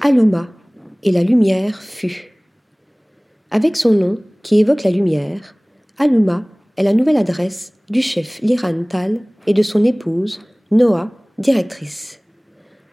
Aluma, et la lumière fut. Avec son nom, qui évoque la lumière, Aluma est la nouvelle adresse du chef Liran Tal et de son épouse, Noah, directrice.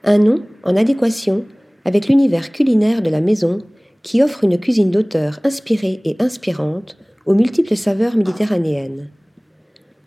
Un nom en adéquation avec l'univers culinaire de la maison qui offre une cuisine d'auteur inspirée et inspirante aux multiples saveurs méditerranéennes.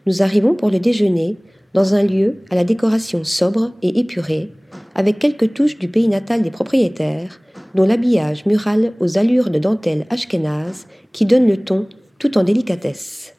Nous arrivons pour le déjeuner dans un lieu à la décoration sobre et épurée, avec quelques touches du pays natal des propriétaires, dont l'habillage mural aux allures de dentelle ashkénaze qui donne le ton tout en délicatesse.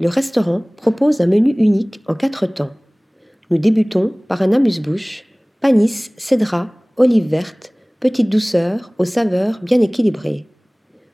Le restaurant propose un menu unique en quatre temps. Nous débutons par un amuse-bouche, panis, cédra, olive verte, petite douceur aux saveurs bien équilibrées.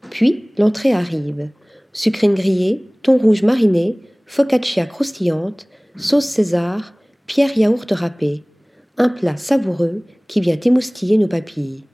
Puis l'entrée arrive. Sucrine grillée, thon rouge mariné, focaccia croustillante, sauce César, pierre yaourt râpé. Un plat savoureux qui vient émoustiller nos papilles.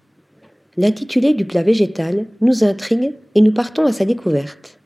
L'intitulé du plat végétal nous intrigue et nous partons à sa découverte.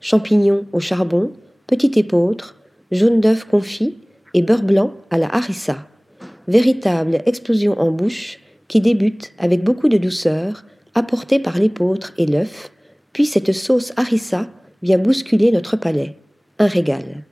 Champignons au charbon, petit épeautre, jaune d'œuf confit et beurre blanc à la harissa. Véritable explosion en bouche qui débute avec beaucoup de douceur, apportée par l'épeautre et l'œuf, puis cette sauce harissa vient bousculer notre palais. Un régal.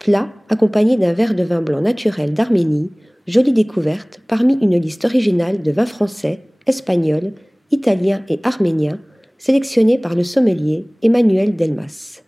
Plat accompagné d'un verre de vin blanc naturel d'Arménie, jolie découverte parmi une liste originale de vins français, espagnols, italiens et arméniens, sélectionnés par le sommelier Emmanuel Delmas.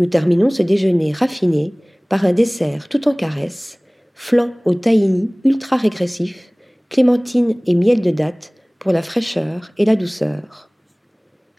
Nous terminons ce déjeuner raffiné par un dessert tout en caresse, flan au tahini ultra régressif, clémentine et miel de date pour la fraîcheur et la douceur.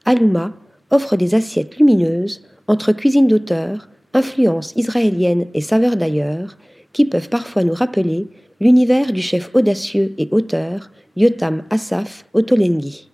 Aluma offre des assiettes lumineuses entre cuisine d'auteur, influence israélienne et saveurs d'ailleurs, qui peuvent parfois nous rappeler l'univers du chef audacieux et auteur Yotam Asaf Ottolenghi.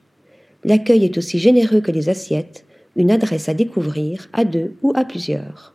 L'accueil est aussi généreux que les assiettes, une adresse à découvrir à deux ou à plusieurs.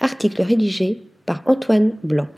Article rédigé par Antoine Blanc.